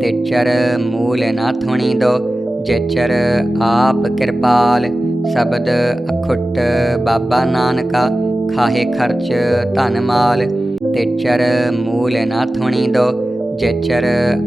ਤੇ ਚਰ ਮੂਲ ਨਾ ਥੁਣੀ ਦੋ ਜੇਚਰ ਆਪ ਕਿਰਪਾਲ। ਸ਼ਬਦ ਅਖੁੱਟ ਬਾਬਾ ਨਾਨਕਾ, ਖਾਹੇ ਖਰਚ ਧਨ ਮਾਲ। ਤੇ ਚਰ ਮੂਲ ਨਾ ਥੋਣੀ ਦੋ ਜੇਚਰ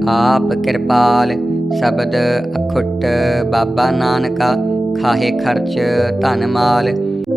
ਆਪ ਕਿਰਪਾਲ। ਸ਼ਬਦ ਅਖੁੱਟ ਬਾਬਾ ਨਾਨਕਾ, ਖਾਹੇ ਖਰਚ ਧਨ ਮਾਲ।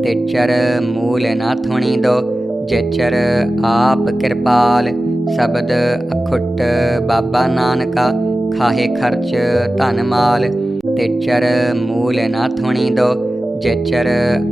ਤੇ ਚਰ ਮੂਲ ਨਾ ਥੁਣੀ ਦੋ ਜੇਚਰ ਆਪ ਕਿਰਪਾਲ। ਸ਼ਬਦ ਅਖੁੱਟ ਬਾਬਾ ਨਾਨਕਾ, ਖਾਹੇ ਖਰਚ ਧਨ ਮਾਲ ਤੇਚਰ ਮੂਲ ਨਾ ਥੁਣੀ ਦੋ, ਜੇਚਰ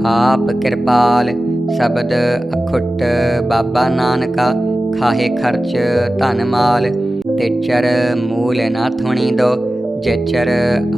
ਆਪ ਕਿਰਪਾਲ। ਸ਼ਬਦ ਅਖੁੱਟ ਬਾਬਾ ਨਾਨਕਾ, ਖਾਹੇ ਖਰਚ ਧਨ ਮਾਲ ਤੇਚਰ ਮੂਲ ਨਾ ਥੁਣੀ ਦੋ, ਜੇਚਰ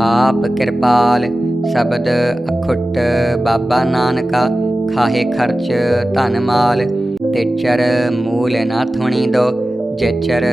ਆਪ ਕਿਰਪਾਲ। ਸ਼ਬਦ ਅਖੁੱਟ ਬਾਬਾ ਨਾਨਕਾ, ਖਾਹੇ ਖਰਚ ਧਨ ਮਾਲ ਤੇਚਰ ਮੂਲ ਨਾ ਥੁਣੀ ਦੋ ਜੇਚਰ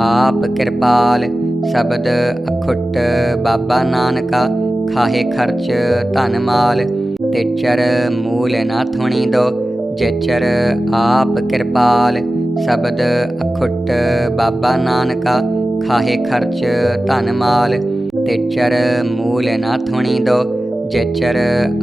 ਆਪ ਕਿਰਪਾਲ, ਸ਼ਬਦ ਅਖੁੱਟ ਬਾਬਾ ਨਾਨਕਾ, ਖਾਹੇ ਖਰਚ ਧਨ ਮਾਲ, ਤੇਚਰ ਮੂਲ ਨਾ ਥੁਣੀ ਦੋ, ਜੇਚਰ ਆਪ ਕਿਰਪਾਲ, ਸ਼ਬਦ ਅਖੁੱਟ ਬਾਬਾ ਨਾਨਕਾ, ਖਾਹੇ ਖਰਚ ਧਨ ਮਾਲ, ਤੇਚਰ ਮੂਲ ਨਾ ਥੁਣੀ ਦੋ, ਜੇਚਰ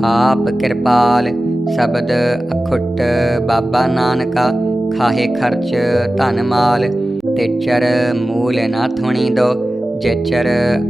ਆਪ ਕਿਰਪਾਲ, ਸ਼ਬਦ ਅਖੁੱਟ ਬਾਬਾ ਨਾਨਕਾ, ਖਾਹੇ ਖਰਚ ਧਨ ਮਾਲ ਤੇਚਰ ਮੂਲ ਨਾ ਥੋਣੀ ਦੋ ਜੇਚਰ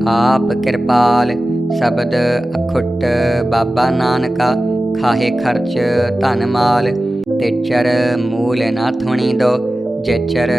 ਆਪ ਕਿਰਪਾਲ। ਸ਼ਬਦ ਅਖੁੱਟ ਬਾਬਾ ਨਾਨਕਾ, ਖਾਹੇ ਖਰਚ ਧਨ ਮਾਲ। ਤੇਚਰ ਮੂਲ ਨਾ ਥੋਣੀ ਦੋ ਜੇਚਰ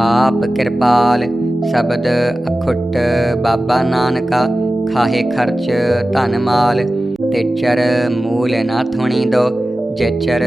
ਆਪ ਕਿਰਪਾਲ। ਸ਼ਬਦ ਅਖੁੱਟ ਬਾਬਾ ਨਾਨਕਾ, ਖਾਹੇ ਖਰਚ ਧਨ ਮਾਲ। ਤੇਚਰ ਮੂਲ ਨਾ ਥੋਣੀ ਦੋ ਜੇਚਰ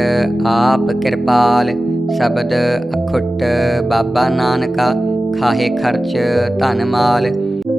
ਆਪ ਕਿਰਪਾਲ। ਸ਼ਬਦ ਅਖੁੱਟ ਬਾਬਾ ਨਾਨਕਾ ਖਾਹੇ ਖਰਚ ਧਨ ਮਾਲ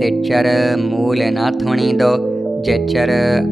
ਤੇਚਰ ਮੂਲ ਨਾ ਥੋਣੀ ਦੋ, ਜੇਚਰ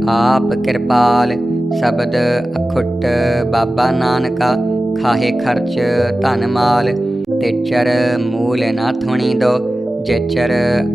ਆਪ ਕਿਰਪਾਲ। ਸ਼ਬਦ ਅਖੁੱਟ ਬਾਬਾ ਨਾਨਕਾ ਖਾਹੇ ਖਰਚ ਧਨ ਮਾਲ ਤੇਚਰ ਮੂਲ ਨਾ ਥੋਣੀ ਦੋ, ਜੇਚਰ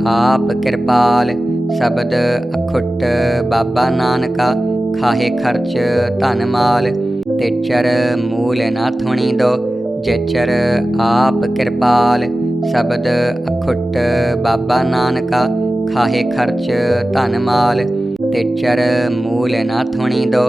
ਆਪ ਕਿਰਪਾਲ। ਸ਼ਬਦ ਅਖੁੱਟ ਬਾਬਾ ਨਾਨਕਾ ਖਾਹੇ ਖਰਚ ਧਨ ਮਾਲ ਤੇਚਰ ਮੂਲ ਨਾ ਥੋਣੀ ਦੋ ਜੇਚਰ ਆਪ ਕਿਰਪਾਲ, ਸ਼ਬਦ ਅਖੁੱਟ ਬਾਬਾ ਨਾਨਕਾ, ਖਾਹੇ ਖਰਚ ਧਨ ਮਾਲ। ਤੇਚਰ ਮੂਲ ਨਾ ਥੁਣੀ ਦੋ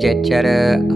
ਜੇਚਰ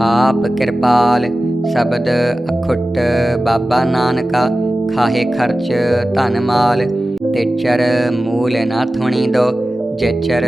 ਆਪ ਕਿਰਪਾਲ, ਸ਼ਬਦ ਅਖੁੱਟ ਬਾਬਾ ਨਾਨਕਾ, ਖਾਹੇ ਖਰਚ ਧਨ ਮਾਲ। ਤੇਚਰ ਮੂਲ ਨਾ ਥੁਣੀ ਦੋ ਜੇਚਰ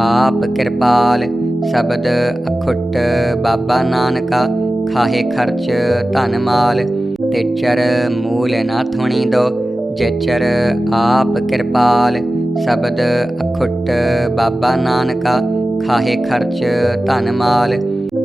ਆਪ ਕਿਰਪਾਲ, ਸ਼ਬਦ ਅਖੁੱਟ ਬਾਬਾ ਨਾਨਕਾ, ਖਾਹੇ ਖਰਚ ਧਨ ਮਾਲ। ਤੇਚਰ ਮੂਲ ਨਾ ਥੋਣੀ ਦੋ ਜੇਚਰ ਆਪ ਕਿਰਪਾਲ। ਸ਼ਬਦ ਅਖੁੱਟ ਬਾਬਾ ਨਾਨਕਾ, ਖਾਹੇ ਖਰਚ ਧਨ ਮਾਲ।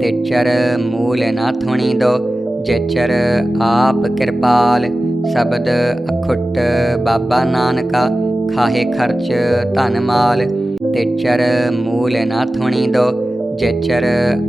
ਤੇਚਰ ਮੂਲ ਨਾ ਥੋਣੀ ਦੋ ਜੇਚਰ ਆਪ ਕਿਰਪਾਲ। ਸ਼ਬਦ ਅਖੁੱਟ ਬਾਬਾ ਨਾਨਕਾ, ਖਾਹੇ ਖਰਚ ਧਨ ਮਾਲ। ਤੇਚਰ ਮੂਲ ਨਾ ਥੋਣੀ ਦੋ ਜੇਚਰ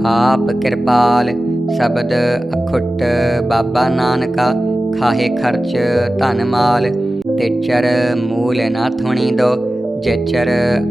ਆਪ ਕਿਰਪਾਲ। ਸ਼ਬਦ ਅਖੁੱਟ ਬਾਬਾ ਨਾਨਕਾ ਖਾਹੇ ਖਰਚ ਧਨ ਮਾਲ ਤੇਚਰ ਮੂਲ ਨਾ ਥੁਣੀ ਦੋ, ਜੇਚਰ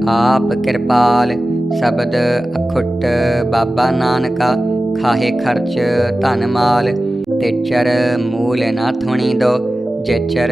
ਆਪ ਕਿਰਪਾਲ। ਸ਼ਬਦ ਅਖੁੱਟ ਬਾਬਾ ਨਾਨਕਾ ਖਾਹੇ ਖਰਚ ਧਨ ਮਾਲ ਤੇਚਰ ਮੂਲ ਨਾ ਥੁਣੀ ਦੋ, ਜੇਚਰ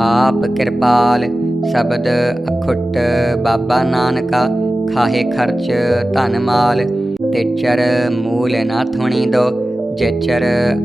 ਆਪ ਕਿਰਪਾਲ। ਸ਼ਬਦ ਅਖੁੱਟ ਬਾਬਾ ਨਾਨਕਾ ਖਾਹੇ ਖਰਚ ਧਨ ਮਾਲ ਤੇ ਚਰ ਮੂਲ ਨਾ ਥੋਣੀ ਦੋ ਜੇਚਰ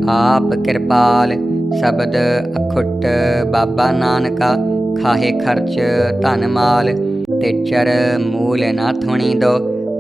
ਆਪ ਕਿਰਪਾਲ। ਸ਼ਬਦ ਅਖੁੱਟ ਬਾਬਾ ਨਾਨਕਾ, ਖਾਹੇ ਖਰਚ ਧਨ ਮਾਲ। ਤੇ ਚਰ ਮੂਲ ਨਾ ਥੋਣੀ ਦੋ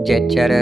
ਜੇਚਰ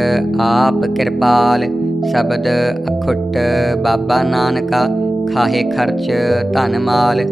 ਆਪ ਕਿਰਪਾਲ। ਸ਼ਬਦ ਅਖੁੱਟ ਬਾਬਾ ਨਾਨਕਾ, ਖਾਹੇ ਖਰਚ ਧਨ ਮਾਲ।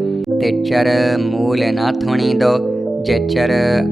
ਤੇ ਚਰ ਮੂਲ ਨਾ ਥੁਣੀ ਦੋ ਜੇਚਰ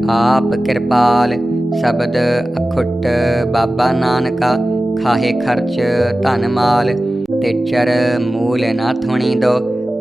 ਆਪ ਕਿਰਪਾਲ। ਸ਼ਬਦ ਅਖੁੱਟ ਬਾਬਾ ਨਾਨਕਾ, ਖਾਹੇ ਖਰਚ ਧਨ ਮਾਲ ਤੇਚਰ ਮੂਲ ਨਾ ਥੁਣੀ ਦੋ,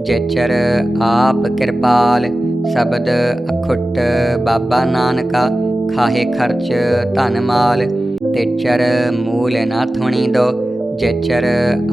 ਜੇਚਰ ਆਪ ਕਿਰਪਾਲ। ਸ਼ਬਦ ਅਖੁੱਟ ਬਾਬਾ ਨਾਨਕਾ, ਖਾਹੇ ਖਰਚ ਧਨ ਮਾਲ ਤੇਚਰ ਮੂਲ ਨਾ ਥੁਣੀ ਦੋ, ਜੇਚਰ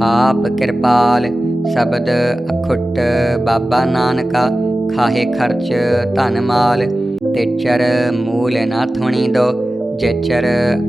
ਆਪ ਕਿਰਪਾਲ। ਸ਼ਬਦ ਅਖੁੱਟ ਬਾਬਾ ਨਾਨਕਾ, ਖਾਹੇ ਖਰਚ ਧਨ ਮਾਲ ਤੇਚਰ ਮੂਲ ਨਾ ਥੋਣੀ ਦੋ ਜੇਚਰ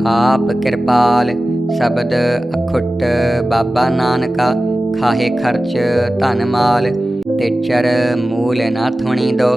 ਆਪ ਕਿਰਪਾਲ। ਸ਼ਬਦ ਅਖੁੱਟ ਬਾਬਾ ਨਾਨਕਾ, ਖਾਹੇ ਖਰਚ ਧਨ ਮਾਲ। ਤੇਚਰ ਮੂਲ ਨਾ ਥੋਣੀ ਦੋ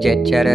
ਜੇਚਰ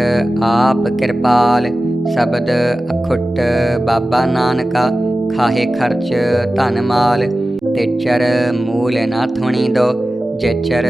ਆਪ ਕਿਰਪਾਲ। ਸ਼ਬਦ ਅਖੁੱਟ ਬਾਬਾ ਨਾਨਕਾ, ਖਾਹੇ ਖਰਚ ਧਨ ਮਾਲ। ਤੇਚਰ ਮੂਲ ਨਾ ਥੋਣੀ ਦੋ ਜੇਚਰ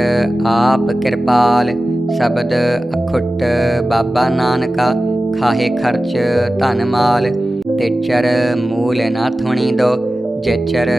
ਆਪ ਕਿਰਪਾਲ। ਸ਼ਬਦ ਅਖੁੱਟ ਬਾਬਾ ਨਾਨਕਾ ਖਾਹੇ ਖਰਚ ਧਨ ਮਾਲ ਤੇਚਰ ਮੂਲ ਨਾ ਥੋਣੀ ਦੋ, ਜੇਚਰ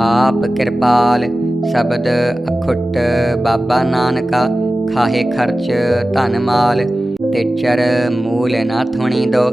ਆਪ ਕਿਰਪਾਲ। ਸ਼ਬਦ ਅਖੁੱਟ ਬਾਬਾ ਨਾਨਕਾ ਖਾਹੇ ਖਰਚ ਧਨ ਮਾਲ ਤੇਚਰ ਮੂਲ ਨਾ ਥੋਣੀ ਦੋ,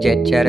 ਜੇਚਰ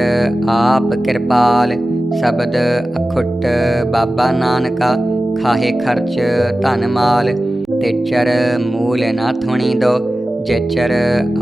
ਆਪ ਕਿਰਪਾਲ। ਸ਼ਬਦ ਅਖੁੱਟ ਬਾਬਾ ਨਾਨਕਾ ਖਾਹੇ ਖਰਚ ਧਨ ਮਾਲ ਤੇਚਰ ਮੂਲ ਨਾ ਥੋਣੀ ਦੋ ਜੇਚਰ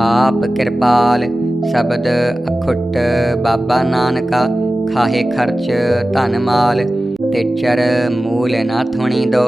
ਆਪ ਕਿਰਪਾਲ, ਸ਼ਬਦ ਅਖੁੱਟ ਬਾਬਾ ਨਾਨਕਾ, ਖਾਹੇ ਖਰਚ ਧਨ ਮਾਲ। ਤੇਚਰ ਮੂਲ ਨਾ ਥੁਣੀ ਦੋ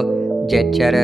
ਜੇਚਰ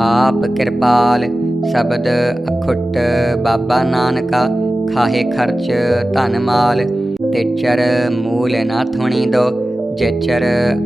ਆਪ ਕਿਰਪਾਲ, ਸ਼ਬਦ ਅਖੁੱਟ ਬਾਬਾ ਨਾਨਕਾ, ਖਾਹੇ ਖਰਚ ਧਨ ਮਾਲ। ਤੇਚਰ ਮੂਲ ਨਾ ਥੁਣੀ ਦੋ ਜੇਚਰ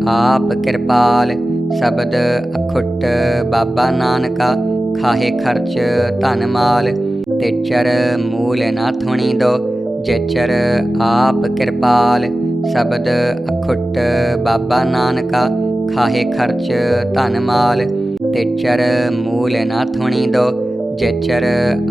ਆਪ ਕਿਰਪਾਲ, ਸ਼ਬਦ ਅਖੁੱਟ ਬਾਬਾ ਨਾਨਕਾ, ਖਾਹੇ ਖਰਚ ਧਨ ਮਾਲ। ਤੇਚਰ ਮੂਲ ਨਾ ਥੋਣੀ ਦੋ ਜੇਚਰ ਆਪ ਕਿਰਪਾਲ। ਸ਼ਬਦ ਅਖੁੱਟ ਬਾਬਾ ਨਾਨਕਾ, ਖਾਹੇ ਖਰਚ ਧਨ ਮਾਲ। ਤੇਚਰ ਮੂਲ ਨਾ ਥੋਣੀ ਦੋ ਜੇਚਰ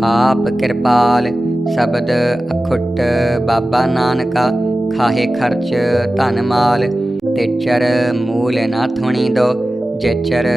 ਆਪ ਕਿਰਪਾਲ। ਸ਼ਬਦ ਅਖੁੱਟ ਬਾਬਾ ਨਾਨਕਾ, ਖਾਹੇ ਖਰਚ ਧਨ ਮਾਲ। ਤੇਚਰ ਮੂਲ ਨਾ ਥੋਣੀ ਦੋ ਜੇਚਰ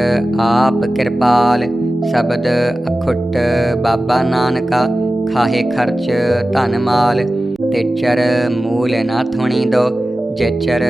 ਆਪ ਕਿਰਪਾਲ। ਸ਼ਬਦ ਅਖੁੱਟ ਬਾਬਾ ਨਾਨਕਾ ਖਾਹੇ ਖਰਚ ਧਨ ਮਾਲ, ਤੇਚਰ ਮੂਲ ਨਾ ਥੁਣੀ ਦੋ, ਜੇਚਰ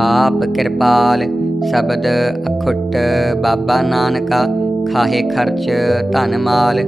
ਆਪ ਕਿਰਪਾਲ। ਸ਼ਬਦ ਅਖੁੱਟ ਬਾਬਾ ਨਾਨਕਾ ਖਾਹੇ ਖਰਚ ਧਨ ਮਾਲ,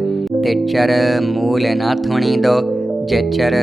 ਤੇਚਰ ਮੂਲ ਨਾ ਥੋਣੀ ਦੋ, ਜੇਚਰ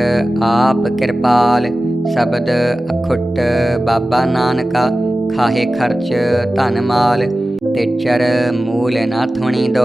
ਆਪ ਕਿਰਪਾਲ। ਸ਼ਬਦ ਅਖੁੱਟ ਬਾਬਾ ਨਾਨਕਾ ਖਾਹੇ ਖਰਚ ਧਨ ਮਾਲ ਤੇ ਚਰ ਮੂਲ ਨਾ ਥੋਣੀ ਦੋ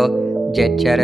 ਜੇਚਰ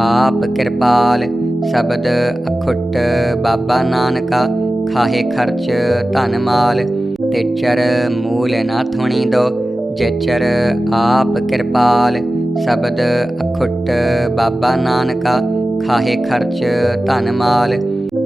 ਆਪ ਕਿਰਪਾਲ। ਸ਼ਬਦ ਅਖੁੱਟ ਬਾਬਾ ਨਾਨਕਾ, ਖਾਹੇ ਖਰਚ ਧਨ ਮਾਲ। ਤੇ ਚਰ ਮੂਲ ਨਾ ਥੋਣੀ ਦੋ ਜੇਚਰ ਆਪ ਕਿਰਪਾਲ। ਸ਼ਬਦ ਅਖੁੱਟ ਬਾਬਾ ਨਾਨਕਾ, ਖਾਹੇ ਖਰਚ ਧਨ ਮਾਲ।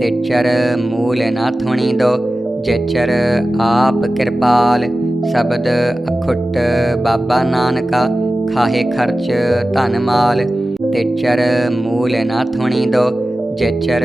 ਤੇ ਚਰ ਮੂਲ ਨਾ ਥੁਣੀ ਦੋ ਜੇਚਰ ਆਪ ਕਿਰਪਾਲ। ਸ਼ਬਦ ਅਖੁੱਟ ਬਾਬਾ ਨਾਨਕਾ, ਖਾਹੇ ਖਰਚ ਧਨ ਮਾਲ ਤੇਚਰ ਮੂਲ ਨਾ ਥੁਣੀ ਦੋ, ਜੇਚਰ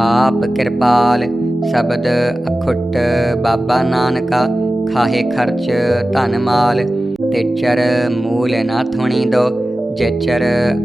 ਆਪ ਕਿਰਪਾਲ। ਸ਼ਬਦ ਅਖੁੱਟ ਬਾਬਾ ਨਾਨਕਾ, ਖਾਹੇ ਖਰਚ ਧਨ ਮਾਲ ਤੇਚਰ ਮੂਲ ਨਾ ਥੁਣੀ ਦੋ, ਜੇਚਰ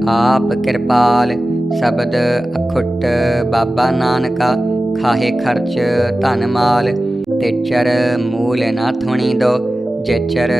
ਆਪ ਕਿਰਪਾਲ। ਸ਼ਬਦ ਅਖੁੱਟ ਬਾਬਾ ਨਾਨਕਾ, ਖਾਹੇ ਖਰਚ ਧਨ ਮਾਲ ਤੇਚਰ ਮੂਲ ਨਾ ਥੋਣੀ ਦੋ ਜੇਚਰ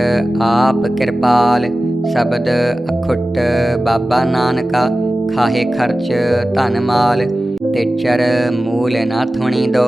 ਆਪ ਕਿਰਪਾਲ। ਸ਼ਬਦ ਅਖੁੱਟ ਬਾਬਾ ਨਾਨਕਾ, ਖਾਹੇ ਖਰਚ ਧਨ ਮਾਲ। ਤੇਚਰ ਮੂਲ ਨਾ ਥੋਣੀ ਦੋ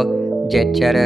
ਜੇਚਰ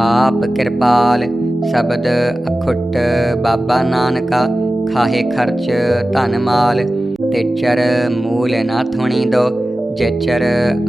ਆਪ ਕਿਰਪਾਲ। ਸ਼ਬਦ ਅਖੁੱਟ ਬਾਬਾ ਨਾਨਕਾ, ਖਾਹੇ ਖਰਚ ਧਨ ਮਾਲ। ਤੇਚਰ ਮੂਲ ਨਾ ਥੋਣੀ ਦੋ ਜੇਚਰ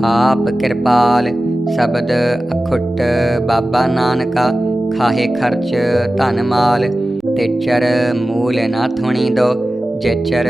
ਆਪ ਕਿਰਪਾਲ। ਸ਼ਬਦ ਅਖੁੱਟ ਬਾਬਾ ਨਾਨਕਾ ਖਾਹੇ ਖਰਚ ਧਨ ਮਾਲ ਤੇਚਰ ਮੂਲ ਨਾ ਥੁਣੀ ਦੋ, ਜੇਚਰ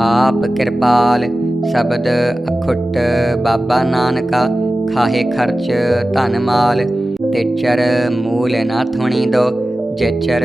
ਆਪ ਕਿਰਪਾਲ। ਸ਼ਬਦ ਅਖੁੱਟ ਬਾਬਾ ਨਾਨਕਾ ਖਾਹੇ ਖਰਚ ਧਨ ਮਾਲ ਤੇਚਰ ਮੂਲ ਨਾ ਥੁਣੀ ਦੋ, ਜੇਚਰ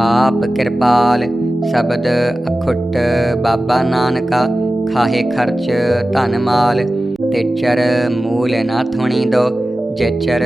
ਆਪ ਕਿਰਪਾਲ। ਸ਼ਬਦ ਅਖੁੱਟ ਬਾਬਾ ਨਾਨਕਾ ਖਾਹੇ ਖਰਚ ਧਨ ਮਾਲ ਤੇਚਰ ਮੂਲ ਨਾ ਥੁਣੀ ਦੋ ਜੇਚਰ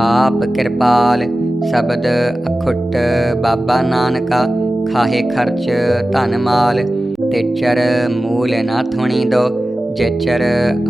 ਆਪ ਕਿਰਪਾਲ, ਸ਼ਬਦ ਅਖੁੱਟ ਬਾਬਾ ਨਾਨਕਾ, ਖਾਹੇ ਖਰਚ ਧਨ ਮਾਲ। ਤੇਚਰ ਮੂਲ ਨਾ ਥੁਣੀ ਦੋ, ਜੇਚਰ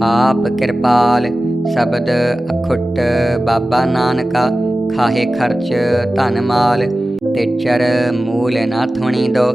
ਆਪ ਕਿਰਪਾਲ, ਸ਼ਬਦ ਅਖੁੱਟ ਬਾਬਾ ਨਾਨਕਾ, ਖਾਹੇ ਖਰਚ ਧਨ ਮਾਲ। ਤੇਚਰ ਮੂਲ ਨਾ ਥੁਣੀ ਦੋ,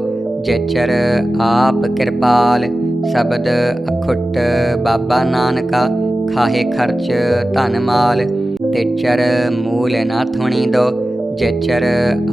ਜੇਚਰ ਆਪ ਕਿਰਪਾਲ, ਸ਼ਬਦ ਅਖੁੱਟ ਬਾਬਾ ਨਾਨਕਾ, ਖਾਹੇ ਖਰਚ ਧਨ ਮਾਲ। ਤੇਚਰ ਮੂਲ ਨਾ ਥੋਣੀ ਦੋ ਜੇਚਰ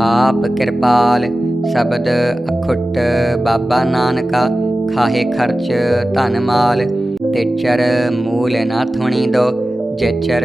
ਆਪ ਕਿਰਪਾਲ। ਸ਼ਬਦ ਅਖੁੱਟ ਬਾਬਾ ਨਾਨਕਾ, ਖਾਹੇ ਖਰਚ ਧਨ ਮਾਲ। ਤੇਚਰ ਮੂਲ ਨਾ ਥੋਣੀ ਦੋ ਜੇਚਰ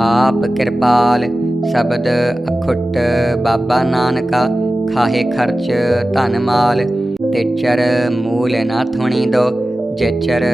ਆਪ ਕਿਰਪਾਲ। ਸ਼ਬਦ ਅਖੁੱਟ ਬਾਬਾ ਨਾਨਕਾ, ਖਾਹੇ ਖਰਚ ਧਨ ਮਾਲ। ਤੇਚਰ ਮੂਲ ਨਾ ਥੋਣੀ ਦੋ ਜੇਚਰ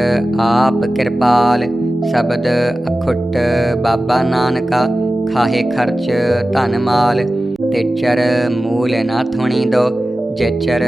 ਆਪ ਕਿਰਪਾਲ। ਸ਼ਬਦ ਅਖੁੱਟ ਬਾਬਾ ਨਾਨਕਾ ਖਾਹੇ ਖਰਚ ਧਨ ਮਾਲ, ਤੇਚਰ ਮੂਲ ਨਾ ਥੁਣੀ ਦੋ, ਜੇਚਰ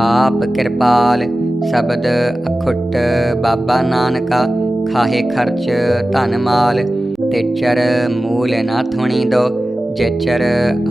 ਆਪ ਕਿਰਪਾਲ। ਸ਼ਬਦ ਅਖੁੱਟ ਬਾਬਾ ਨਾਨਕਾ ਖਾਹੇ ਖਰਚ ਧਨ ਮਾਲ, ਤੇਚਰ ਮੂਲ ਨਾ ਥੋਣੀ ਦੋ, ਜੇਚਰ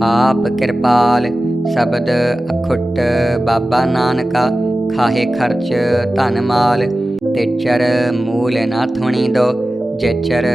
ਆਪ ਕਿਰਪਾਲ। ਸ਼ਬਦ ਅਖੁੱਟ ਬਾਬਾ ਨਾਨਕਾ ਖਾਹੇ ਖਰਚ ਧਨ ਮਾਲ ਤੇ ਚਰ ਮੂਲ ਨਾ ਥੋਣੀ ਦੋ ਜੇਚਰ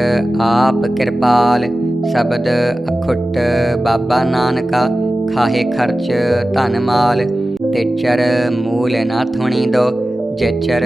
ਆਪ ਕਿਰਪਾਲ। ਸ਼ਬਦ ਅਖੁੱਟ ਬਾਬਾ ਨਾਨਕਾ, ਖਾਹੇ ਖਰਚ ਧਨ ਮਾਲ। ਤੇ ਚਰ ਮੂਲ ਨਾ ਥੋਣੀ ਦੋ ਜੇਚਰ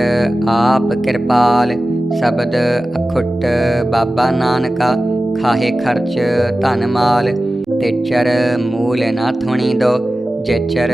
ਆਪ ਕਿਰਪਾਲ। ਸ਼ਬਦ ਅਖੁੱਟ ਬਾਬਾ ਨਾਨਕਾ, ਖਾਹੇ ਖਰਚ ਧਨ ਮਾਲ। ਤੇ ਚਰ ਮੂਲ ਨਾ ਥੁਣੀ ਦੋ ਜੇਚਰ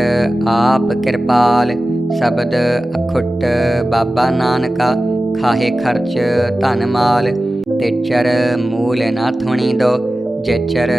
ਆਪ ਕਿਰਪਾਲ। ਸ਼ਬਦ ਅਖੁੱਟ ਬਾਬਾ ਨਾਨਕਾ, ਖਾਹੇ ਖਰਚ ਧਨ ਮਾਲ ਤੇਚਰ ਮੂਲ ਨਾ ਥੁਣੀ ਦੋ, ਜੇਚਰ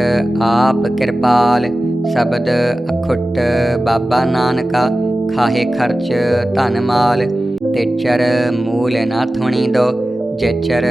ਆਪ ਕਿਰਪਾਲ। ਸ਼ਬਦ ਅਖੁੱਟ ਬਾਬਾ ਨਾਨਕਾ, ਖਾਹੇ ਖਰਚ ਧਨ ਮਾਲ ਤੇਚਰ ਮੂਲ ਨਾ ਥੁਣੀ ਦੋ, ਜੇਚਰ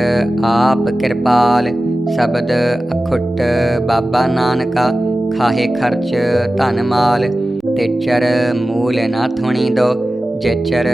ਆਪ ਕਿਰਪਾਲ। ਸ਼ਬਦ ਅਖੁੱਟ ਬਾਬਾ ਨਾਨਕਾ, ਖਾਹੇ ਖਰਚ ਧਨ ਮਾਲ ਤੇਚਰ ਮੂਲ ਨਾ ਥੋਣੀ ਦੋ ਜੇਚਰ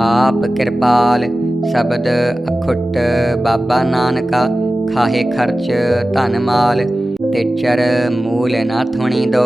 ਆਪ ਕਿਰਪਾਲ। ਸ਼ਬਦ ਅਖੁੱਟ ਬਾਬਾ ਨਾਨਕਾ, ਖਾਹੇ ਖਰਚ ਧਨ ਮਾਲ। ਤੇਚਰ ਮੂਲ ਨਾ ਥੋਣੀ ਦੋ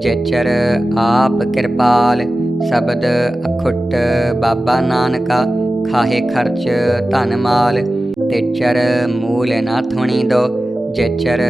ਜੇਚਰ ਆਪ ਕਿਰਪਾਲ। ਸ਼ਬਦ ਅਖੁੱਟ ਬਾਬਾ ਨਾਨਕਾ, ਖਾਹੇ ਖਰਚ ਧਨ ਮਾਲ। ਤੇਚਰ ਮੂਲ ਨਾ ਥੋਣੀ ਦੋ ਜੇਚਰ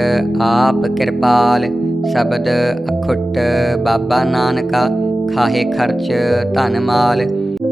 ਆਪ ਕਿਰਪਾਲ। ਸ਼ਬਦ ਅਖੁੱਟ ਬਾਬਾ ਨਾਨਕਾ ਖਾਹੇ ਖਰਚ ਧਨ ਮਾਲ,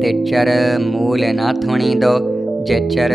ਤੇਚਰ ਮੂਲ ਨਾ ਥੋਣੀ ਦੋ, ਜੇਚਰ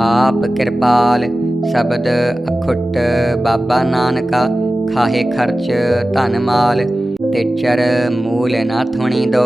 ਆਪ ਕਿਰਪਾਲ। ਸ਼ਬਦ ਅਖੁੱਟ ਬਾਬਾ ਨਾਨਕਾ ਖਾਹੇ ਖਰਚ ਧਨ ਮਾਲ, ਤੇਚਰ ਮੂਲ ਨਾ ਥੋਣੀ ਦੋ,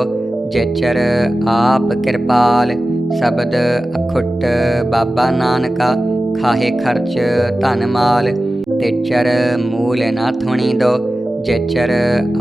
ਜੇਚਰ ਆਪ ਕਿਰਪਾਲ। ਸ਼ਬਦ ਅਖੁੱਟ ਬਾਬਾ ਨਾਨਕਾ ਖਾਹੇ ਖਰਚ ਧਨ ਮਾਲ, ਤੇਚਰ ਮੂਲ ਨਾ ਥੋਣੀ ਦੋ ਜੇਚਰ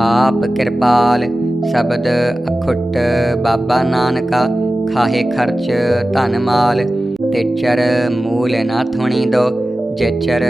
ਆਪ ਕਿਰਪਾਲ, ਸ਼ਬਦ ਅਖੁੱਟ ਬਾਬਾ ਨਾਨਕਾ, ਖਾਹੇ ਖਰਚ ਧਨ ਮਾਲ। ਤੇਚਰ ਮੂਲ ਨਾ ਥੁਣੀ ਦੋ, ਜੇਚਰ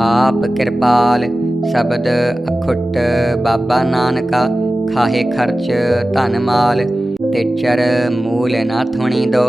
ਆਪ ਕਿਰਪਾਲ, ਸ਼ਬਦ ਅਖੁੱਟ ਬਾਬਾ ਨਾਨਕਾ, ਖਾਹੇ ਖਰਚ ਧਨ ਮਾਲ। ਤੇਚਰ ਮੂਲ ਨਾ ਥੁਣੀ ਦੋ,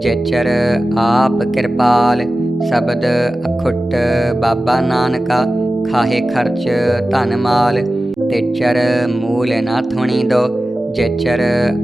ਜੇਚਰ ਆਪ ਕਿਰਪਾਲ, ਸ਼ਬਦ ਅਖੁੱਟ ਬਾਬਾ ਨਾਨਕਾ, ਖਾਹੇ ਖਰਚ ਧਨ ਮਾਲ। ਤੇਚਰ ਮੂਲ ਨਾ ਥੋਣੀ ਦੋ ਜੇਚਰ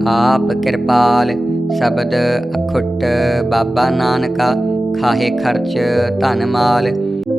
ਆਪ ਕਿਰਪਾਲ। ਸ਼ਬਦ ਅਖੁੱਟ ਬਾਬਾ ਨਾਨਕਾ, ਖਾਹੇ ਖਰਚ ਧਨ ਮਾਲ।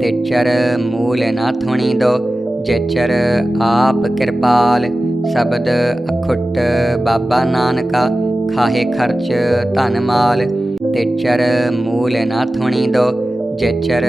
ਤੇਚਰ ਮੂਲ ਨਾ ਥੋਣੀ ਦੋ ਜੇਚਰ ਆਪ ਕਿਰਪਾਲ। ਸ਼ਬਦ ਅਖੁੱਟ ਬਾਬਾ ਨਾਨਕਾ, ਖਾਹੇ ਖਰਚ ਧਨ ਮਾਲ। ਤੇਚਰ ਮੂਲ ਨਾ ਥੋਣੀ ਦੋ ਜੇਚਰ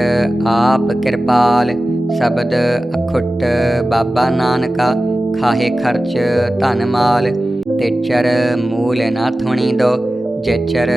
ਆਪ ਕਿਰਪਾਲ। ਸ਼ਬਦ ਅਖੁੱਟ ਬਾਬਾ ਨਾਨਕਾ ਖਾਹੇ ਖਰਚ ਧਨ ਮਾਲ, ਤੇਚਰ ਮੂਲ ਨਾ ਥੁਣੀ ਦੋ, ਜੇਚਰ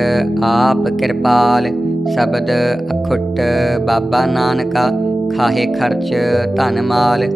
ਆਪ ਕਿਰਪਾਲ। ਸ਼ਬਦ ਅਖੁੱਟ ਬਾਬਾ ਨਾਨਕਾ ਖਾਹੇ ਖਰਚ ਧਨ ਮਾਲ,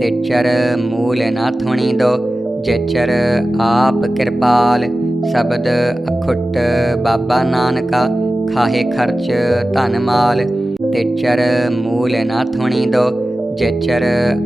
ਤੇਚਰ ਮੂਲ ਨਾ ਥੁਣੀ ਦੋ, ਜੇਚਰ ਆਪ ਕਿਰਪਾਲ। ਸ਼ਬਦ ਅਖੁੱਟ ਬਾਬਾ ਨਾਨਕਾ ਖਾਹੇ ਖਰਚ ਧਨ ਮਾਲ ਤੇ ਚਰ ਮੂਲ ਨਾ ਥੋਣੀ ਦੋ ਜੇਚਰ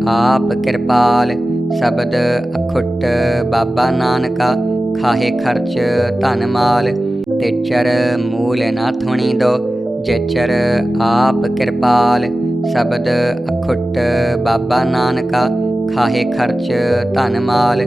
ਆਪ ਕਿਰਪਾਲ। ਸ਼ਬਦ ਅਖੁੱਟ ਬਾਬਾ ਨਾਨਕਾ, ਖਾਹੇ ਖਰਚ ਧਨ ਮਾਲ। ਤੇ ਚਰ ਮੂਲ ਨਾ ਥੋਣੀ ਦੋ ਜੇਚਰ ਆਪ ਕਿਰਪਾਲ। ਸ਼ਬਦ ਅਖੁੱਟ ਬਾਬਾ ਨਾਨਕਾ, ਖਾਹੇ ਖਰਚ ਧਨ ਮਾਲ।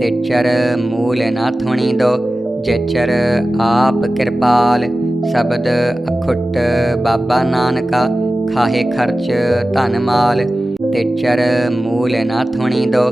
ਤੇ ਚਰ ਮੂਲ ਨਾ ਥੋਣੀ ਦੋ ਜੇਚਰ ਆਪ ਕਿਰਪਾਲ। ਸ਼ਬਦ ਅਖੁੱਟ ਬਾਬਾ ਨਾਨਕਾ, ਖਾਹੇ ਖਰਚ ਧਨ ਮਾਲ ਤੇਚਰ ਮੂਲ ਨਾ ਥੁਣੀ ਦੋ,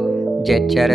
ਜੇਚਰ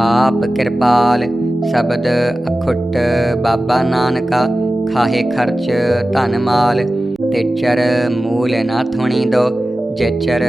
ਆਪ ਕਿਰਪਾਲ। ਸ਼ਬਦ ਅਖੁੱਟ ਬਾਬਾ ਨਾਨਕਾ, ਖਾਹੇ ਖਰਚ ਧਨ ਮਾਲ ਤੇਚਰ ਮੂਲ ਨਾ ਥੁਣੀ ਦੋ, ਜੇਚਰ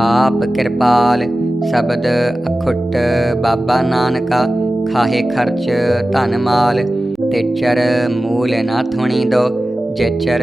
ਆਪ ਕਿਰਪਾਲ। ਸ਼ਬਦ ਅਖੁੱਟ ਬਾਬਾ ਨਾਨਕਾ, ਖਾਹੇ ਖਰਚ ਧਨ ਮਾਲ ਤੇਚਰ ਮੂਲ ਨਾ ਥੁਣੀ ਦੋ ਜੇਚਰ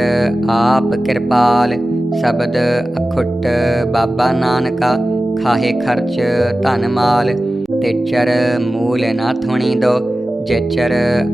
ਆਪ ਕਿਰਪਾਲ, ਸ਼ਬਦ ਅਖੁੱਟ ਬਾਬਾ ਨਾਨਕਾ, ਖਾਹੇ ਖਰਚ ਧਨ ਮਾਲ, ਤੇਚਰ ਮੂਲ ਨਾ ਥੁਣੀ ਦੋ, ਜੇਚਰ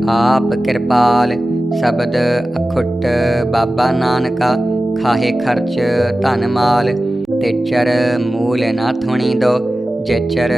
ਆਪ ਕਿਰਪਾਲ, ਸ਼ਬਦ ਅਖੁੱਟ ਬਾਬਾ ਨਾਨਕਾ, ਖਾਹੇ ਖਰਚ ਧਨ ਮਾਲ, ਤੇਚਰ ਮੂਲ ਨਾ ਥੁਣੀ ਦੋ, ਜੇਚਰ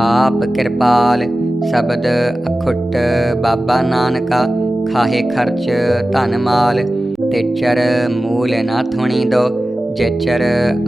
ਆਪ ਕਿਰਪਾਲ, ਸ਼ਬਦ ਅਖੁੱਟ ਬਾਬਾ ਨਾਨਕਾ, ਖਾਹੇ ਖਰਚ ਧਨ ਮਾਲ ਤੇਚਰ ਮੂਲ ਨਾ ਥੋਣੀ ਦੋ ਜੇਚਰ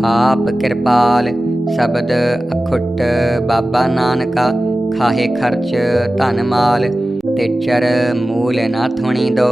ਆਪ ਕਿਰਪਾਲ। ਸ਼ਬਦ ਅਖੁੱਟ ਬਾਬਾ ਨਾਨਕਾ, ਖਾਹੇ ਖਰਚ ਧਨ ਮਾਲ। ਤੇਚਰ ਮੂਲ ਨਾ ਥੋਣੀ ਦੋ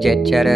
ਜੇਚਰ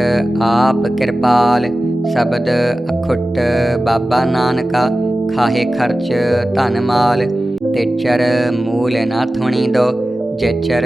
ਆਪ ਕਿਰਪਾਲ। ਸ਼ਬਦ ਅਖੁੱਟ ਬਾਬਾ ਨਾਨਕਾ, ਖਾਹੇ ਖਰਚ ਧਨ ਮਾਲ। ਤੇਚਰ ਮੂਲ ਨਾ ਥੋਣੀ ਦੋ ਜੇਚਰ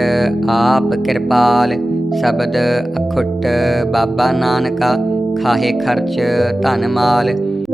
ਆਪ ਕਿਰਪਾਲ। ਸ਼ਬਦ ਅਖੁੱਟ ਬਾਬਾ ਨਾਨਕਾ ਖਾਹੇ ਖਰਚ ਧਨ ਮਾਲ,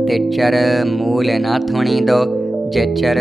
ਤੇਚਰ ਮੂਲ ਨਾ ਥੋਣੀ ਦੋ, ਜੇਚਰ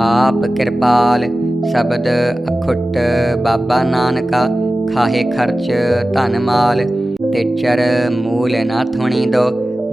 ਆਪ ਕਿਰਪਾਲ। ਸ਼ਬਦ ਅਖੁੱਟ ਬਾਬਾ ਨਾਨਕਾ ਖਾਹੇ ਖਰਚ ਧਨ ਮਾਲ, ਤੇਚਰ ਮੂਲ ਨਾ ਥੋਣੀ ਦੋ,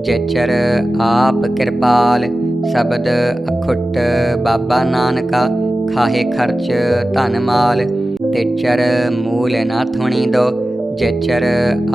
ਜੇਚਰ ਆਪ ਕਿਰਪਾਲ। ਸ਼ਬਦ ਅਖੁੱਟ ਬਾਬਾ ਨਾਨਕਾ ਖਾਹੇ ਖਰਚ ਧਨ ਮਾਲ, ਤੇਚਰ ਮੂਲ ਨਾ ਥੋਣੀ ਦੋ ਜੇਚਰ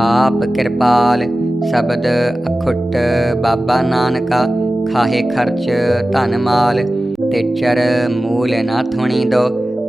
ਆਪ ਕਿਰਪਾਲ, ਸ਼ਬਦ ਅਖੁੱਟ ਬਾਬਾ ਨਾਨਕਾ, ਖਾਹੇ ਖਰਚ ਧਨ ਮਾਲ। ਤੇਚਰ ਮੂਲ ਨਾ ਥੁਣੀ ਦੋ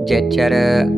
ਜੇਚਰ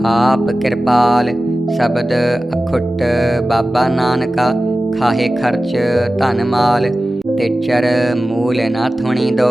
ਆਪ ਕਿਰਪਾਲ, ਸ਼ਬਦ ਅਖੁੱਟ ਬਾਬਾ ਨਾਨਕਾ, ਖਾਹੇ ਖਰਚ ਧਨ ਮਾਲ। ਤੇਚਰ ਮੂਲ ਨਾ ਥੁਣੀ ਦੋ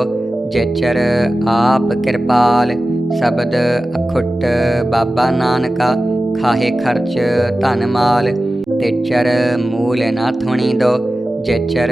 ਜੇਚਰ ਆਪ ਕਿਰਪਾਲ, ਸ਼ਬਦ ਅਖੁੱਟ ਬਾਬਾ ਨਾਨਕਾ, ਖਾਹੇ ਖਰਚ ਧਨ ਮਾਲ। ਤੇਚਰ ਮੂਲ ਨਾ ਥੋਣੀ ਦੋ ਜੇਚਰ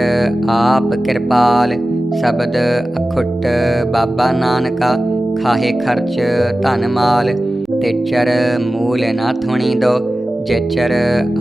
ਆਪ ਕਿਰਪਾਲ। ਸ਼ਬਦ ਅਖੁੱਟ ਬਾਬਾ ਨਾਨਕਾ, ਖਾਹੇ ਖਰਚ ਧਨ ਮਾਲ। ਤੇਚਰ ਮੂਲ ਨਾ ਥੁਣੀ ਦੋ ਜੇਚਰ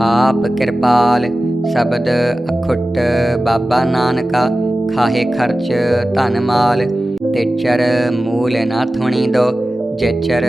ਆਪ ਕਿਰਪਾਲ। ਸ਼ਬਦ ਅਖੁੱਟ ਬਾਬਾ ਨਾਨਕਾ, ਖਾਹੇ ਖਰਚ ਧਨ ਮਾਲ। ਤੇਚਰ ਮੂਲ ਨਾ ਥੋਣੀ ਦੋ ਜੇਚਰ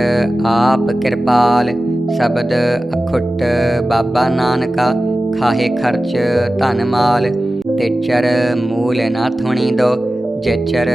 ਆਪ ਕਿਰਪਾਲ। ਸ਼ਬਦ ਅਖੁੱਟ ਬਾਬਾ ਨਾਨਕਾ ਖਾਹੇ ਖਰਚ ਧਨ ਮਾਲ ਤੇਚਰ ਮੂਲ ਨਾ ਥੋਣੀ ਦੋ, ਜੇਚਰ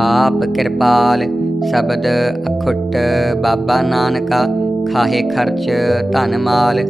ਆਪ ਕਿਰਪਾਲ। ਸ਼ਬਦ ਅਖੁੱਟ ਬਾਬਾ ਨਾਨਕਾ ਖਾਹੇ ਖਰਚ ਧਨ ਮਾਲ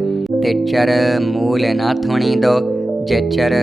ਤੇਚਰ ਮੂਲ ਨਾ ਥੋਣੀ ਦੋ, ਜੇਚਰ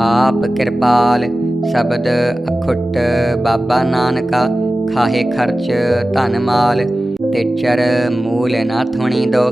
ਆਪ ਕਿਰਪਾਲ। ਸ਼ਬਦ ਅਖੁੱਟ ਬਾਬਾ ਨਾਨਕਾ ਖਾਹੇ ਖਰਚ ਧਨ ਮਾਲ ਤੇਚਰ ਮੂਲ ਨਾ ਥੋਣੀ ਦੋ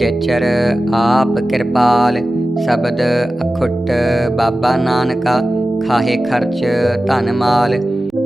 ਜੇਚਰ ਆਪ ਕਿਰਪਾਲ, ਸ਼ਬਦ ਅਖੁੱਟ ਬਾਬਾ ਨਾਨਕਾ, ਖਾਹੇ ਖਰਚ ਧਨ ਮਾਲ।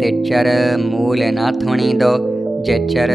ਤੇਚਰ ਮੂਲ ਨਾ ਥੋਣੀ ਦੋ, ਜੇਚਰ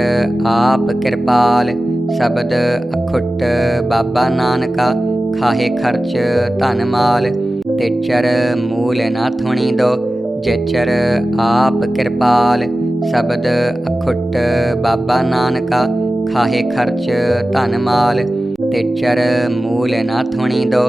ਆਪ ਕਿਰਪਾਲ, ਸ਼ਬਦ ਅਖੁੱਟ ਬਾਬਾ ਨਾਨਕਾ, ਖਾਹੇ ਖਰਚ ਧਨ ਮਾਲ। ਤੇਚਰ ਮੂਲ ਨਾ ਥੋਣੀ ਦੋ, ਜੇਚਰ ਆਪ ਕਿਰਪਾਲ, ਸ਼ਬਦ ਅਖੁੱਟ ਬਾਬਾ ਨਾਨਕਾ, ਖਾਹੇ ਖਰਚ ਧਨ ਮਾਲ। ਤੇ ਚਰ ਮੂਲ ਨਾ ਥੋਣੀ ਦੋ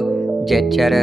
ਜੇਚਰ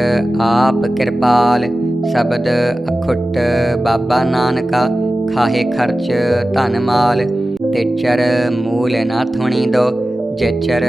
ਆਪ ਕਿਰਪਾਲ। ਸ਼ਬਦ ਅਖੁੱਟ ਬਾਬਾ ਨਾਨਕਾ, ਖਾਹੇ ਖਰਚ ਧਨ ਮਾਲ। ਤੇ ਚਰ ਮੂਲ ਨਾ ਥੋਣੀ ਦੋ ਜੇਚਰ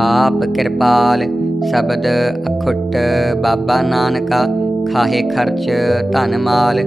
ਆਪ ਕਿਰਪਾਲ। ਸ਼ਬਦ ਅਖੁੱਟ ਬਾਬਾ ਨਾਨਕਾ, ਖਾਹੇ ਖਰਚ ਧਨ ਮਾਲ।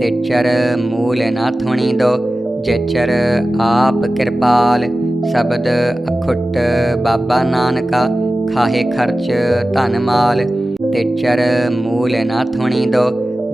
ਤੇ ਚਰ ਮੂਲ ਨਾ ਥੋਣੀ ਦੋ ਜੇਚਰ ਆਪ ਕਿਰਪਾਲ। ਸ਼ਬਦ ਅਖੁੱਟ ਬਾਬਾ ਨਾਨਕਾ, ਖਾਹੇ ਖਰਚ ਧਨ ਮਾਲ ਤੇਚਰ ਮੂਲ ਨਾ ਥੁਣੀ ਦੋ,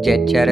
ਜੇਚਰ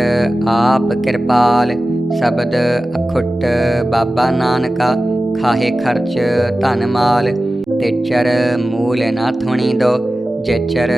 ਆਪ ਕਿਰਪਾਲ। ਸ਼ਬਦ ਅਖੁੱਟ ਬਾਬਾ ਨਾਨਕਾ, ਖਾਹੇ ਖਰਚ ਧਨ ਮਾਲ ਤੇਚਰ ਮੂਲ ਨਾ ਥੁਣੀ ਦੋ, ਜੇਚਰ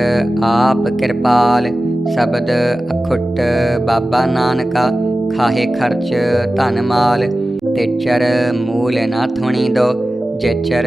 ਆਪ ਕਿਰਪਾਲ। ਸ਼ਬਦ ਅਖੁੱਟ ਬਾਬਾ ਨਾਨਕਾ, ਖਾਹੇ ਖਰਚ ਧਨ ਮਾਲ ਤੇਚਰ ਮੂਲ ਨਾ ਥੁਣੀ ਦੋ ਜੇਚਰ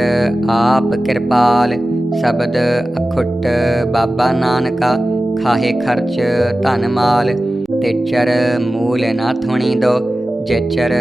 ਆਪ ਕਿਰਪਾਲ, ਸ਼ਬਦ ਅਖੁੱਟ ਬਾਬਾ ਨਾਨਕਾ, ਖਾਹੇ ਖਰਚ ਧਨ ਮਾਲ, ਤੇਚਰ ਮੂਲ ਨਾ ਥੁਣੀ ਦੋ, ਜੇਚਰ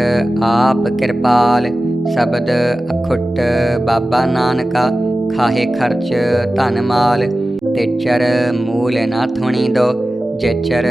ਆਪ ਕਿਰਪਾਲ, ਸ਼ਬਦ ਅਖੁੱਟ ਬਾਬਾ ਨਾਨਕਾ, ਖਾਹੇ ਖਰਚ ਧਨ ਮਾਲ, ਤੇਚਰ ਮੂਲ ਨਾ ਥੁਣੀ ਦੋ, ਜੇਚਰ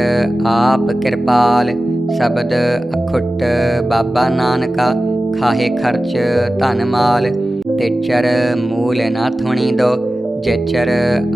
ਆਪ ਕਿਰਪਾਲ, ਸ਼ਬਦ ਅਖੁੱਟ ਬਾਬਾ ਨਾਨਕਾ, ਖਾਹੇ ਖਰਚ ਧਨ ਮਾਲ ਤੇਚਰ ਮੂਲ ਨਾ ਥੁਣੀ ਦੋ ਜੇਚਰ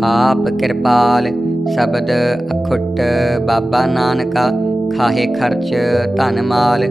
ਆਪ ਕਿਰਪਾਲ। ਸ਼ਬਦ ਅਖੁੱਟ ਬਾਬਾ ਨਾਨਕਾ, ਖਾਹੇ ਖਰਚ ਧਨ ਮਾਲ।